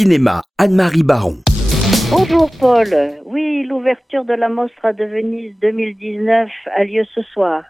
Cinéma, Anne-Marie Baron. Bonjour Paul. Oui, l'ouverture de la Mostra de Venise 2019 a lieu ce soir.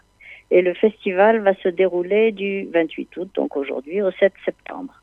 Et le festival va se dérouler du 28 août, donc aujourd'hui, au 7 septembre.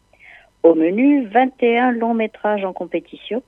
Au menu, 21 longs métrages en compétition,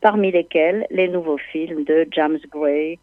parmi lesquels les nouveaux films de James Gray,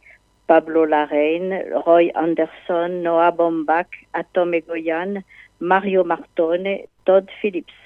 Pablo Larraine, Roy Anderson, Noah Baumbach, Atom Egoyan, Mario Martone, Todd Phillips.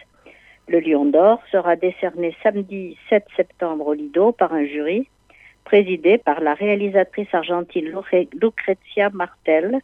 Le Lion d'Or sera décerné samedi 7 septembre au Lido par un jury présidé par la réalisatrice argentine Lucrezia Martel.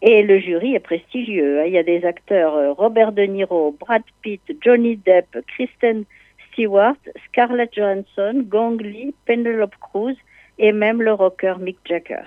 Et le jury est prestigieux. Il y a des acteurs euh, Robert De Niro, Brad Pitt, Johnny Depp, Kristen Stewart, Scarlett Johansson, Gong Li, Penelope Cruz et même le rocker Mick Jagger.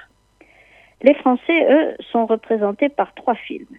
Les Français, eux, sont représentés par trois films.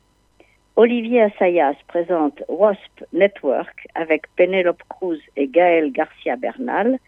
Olivier Assayas présente Wasp Network avec Penelope Cruz et Gaël Garcia Bernal,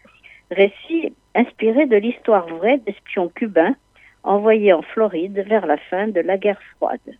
récit inspiré de l'histoire vraie d'espions cubains envoyés en Floride vers la fin de la guerre froide.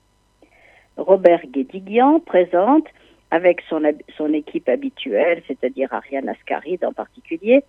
Robert Guédiguian présente, avec son, son équipe habituelle, c'est-à-dire Ariane Ascaride en particulier,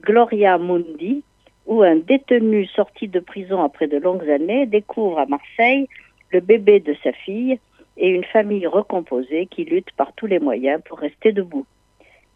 Gloria Mundi, où un détenu sorti de prison après de longues années découvre à Marseille le bébé de sa fille et une famille recomposée qui lutte par tous les moyens pour rester debout.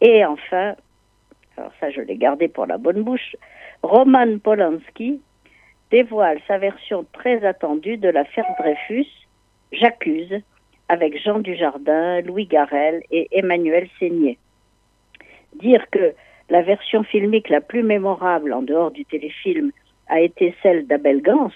Et enfin, alors ça je l'ai gardé pour la bonne bouche, Roman Polanski dévoile sa version très attendue de l'affaire Dreyfus, J'accuse, avec Jean Dujardin, Louis Garel et Emmanuel Seigné. Dire que la version filmique la plus mémorable en dehors du téléfilm a été celle d'Abel Gans,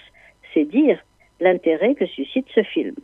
c'est dire l'intérêt que suscite ce film.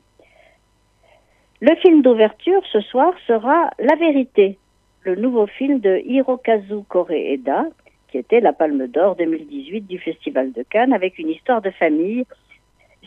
Le film d'ouverture ce soir sera La vérité, le nouveau film de Hirokazu Koreeda, qui était la Palme d'Or 2018 du Festival de Cannes avec une histoire de famille.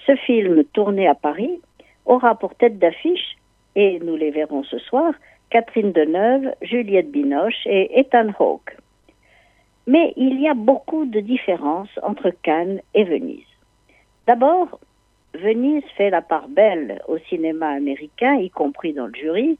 Ce film tourné à Paris aura pour tête d'affiche, et nous les verrons ce soir, Catherine Deneuve, Juliette Binoche et Ethan Hawke. Mais il y a beaucoup de différences entre Cannes et Venise. D'abord, Venise fait la part belle au cinéma américain, y compris dans le jury,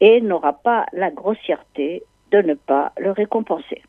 et n'aura pas la grossièreté de ne pas le récompenser.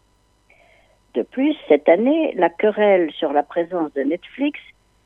De plus, cette année, la querelle sur la présence de Netflix,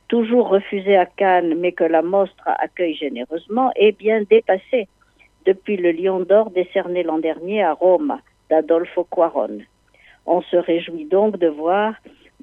toujours refusée à Cannes mais que la Mostra accueille généreusement, est bien dépassée depuis le Lion d'Or décerné l'an dernier à Rome d'Adolfo Cuaron. On se réjouit donc de voir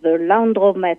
The Landromet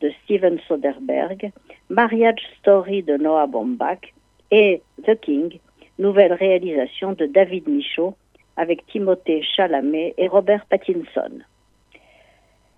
de Steven Soderbergh, Marriage Story de Noah Baumbach et The King, nouvelle réalisation de David Michaud avec Timothée Chalamet et Robert Pattinson.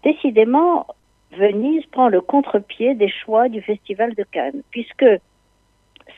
Décidément, Venise prend le contre-pied des choix du Festival de Cannes, puisque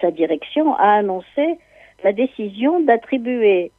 sa direction a annoncé la décision d'attribuer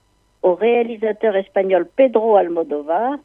au réalisateur espagnol Pedro Almodovar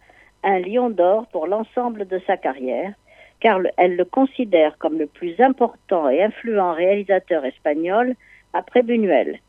un lion d'or pour l'ensemble de sa carrière, car elle le considère comme le plus important et influent réalisateur espagnol après Buñuel.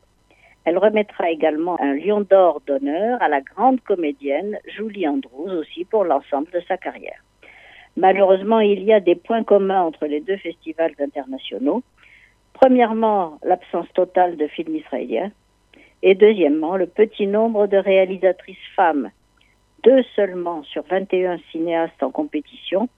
Elle remettra également un lion d'or d'honneur à la grande comédienne Julie Andrews aussi pour l'ensemble de sa carrière. Malheureusement, il y a des points communs entre les deux festivals internationaux. Premièrement, l'absence totale de films israéliens. Et deuxièmement, le petit nombre de réalisatrices femmes. Deux seulement sur 21 cinéastes en compétition.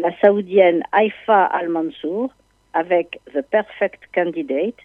La saoudienne Haifa Al-Mansour avec The Perfect Candidate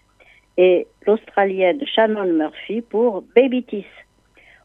et l'Australienne Shannon Murphy pour Baby Teeth.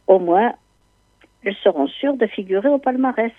Au moins, elles seront sûres de figurer au palmarès.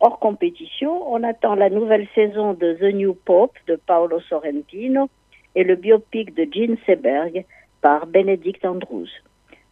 Hors compétition, on attend la nouvelle saison de The New Pope de Paolo Sorrentino et le biopic de Gene Seberg par Benedict Andrews.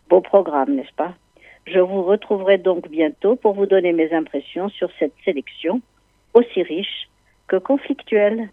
Beau programme, n'est-ce pas? Je vous retrouverai donc bientôt pour vous donner mes impressions sur cette sélection, aussi riche que conflictuelle.